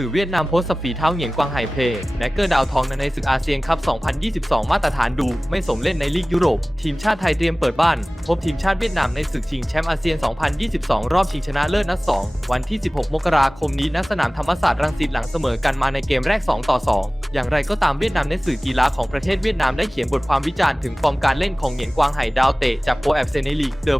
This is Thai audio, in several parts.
สื่อเวียดนามโพสต์ฝีเท้าเหงียนกวางไฮเพแนกเกอร์ดาวทองในศึกอาเซียนคัพ 2022 มาตรฐานดู ไม่สมเล่นในลีกยุโรป ทีมชาติไทยเตรียมเปิดบ้าน พบทีมชาติเวียดนามในศึกชิงแชมป์อาเซียน 2022 รอบชิงชนะเลิศนัด 2 วันที่ 16 มกราคมนี้ณสนามธรรมศาสตร์รังสิตหลังเสมอกันมาในเกมแรก 2 ต่อ 2 อย่างไรก็ตามเวียดนามในสื่อกีฬาของประเทศเวียดนามได้เขียนบทความวิจารณ์ถึงฟอร์มการเล่นของเหงียนกวางไห่ดาวเตะจากโปรแอบเซเนลีกเดอ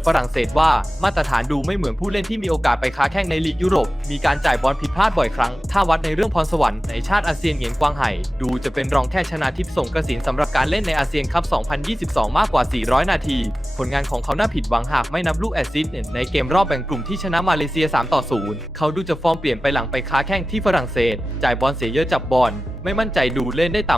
ฝรั่งเศสว่ามาตรฐานดูไม่เหมือนผู้เล่นที่มีโอกาสไปค้าแข่งในลีกยุโรป มีการจ่ายบอลผิดพลาดบ่อยครั้ง ถ้าวัดในเรื่องพรสวรรค์ในชาติอาเซียนเหงียนกวางไห่ดูจะเป็นรองแค่ชนะทิพย์สงกสินสำหรับการเล่นในอาเซียนคัพ 2022 มากกว่า 400 นาที ผลงานของเขาน่าผิดหวังหากไม่นับลูกแอสซิสในเกมรอบแบ่งกลุ่มที่ชนะมาเลเซีย 3 ต่อ 0 เขาดูจะฟอร์มเปลี่ยนไปหลังไปค้าแข่งที่ฝรั่งเศส จ่ายบอลเสียเยอะจับบอลไม่มั่นใจดูเล่นได้ต่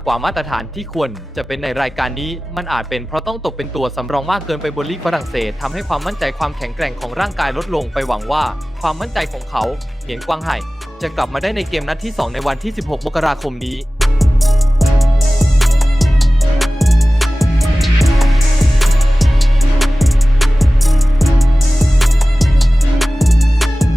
ำกว่ามาตรฐานที่ควร จะเป็นในรายการนี้ มันอาจเป็นเพราะต้องตกเป็นตัวสำรองมากเกินไปบนลีกฝรั่งเศสทำให้ความมั่นใจความแข็งแกร่งของร่างกายลดลงไปหวังว่า ความมั่นใจของเขาเหงียนกวางไห่จะกลับมาได้ในเกมนัดที่ 2 ในวันที่ 16 มกราคมนี้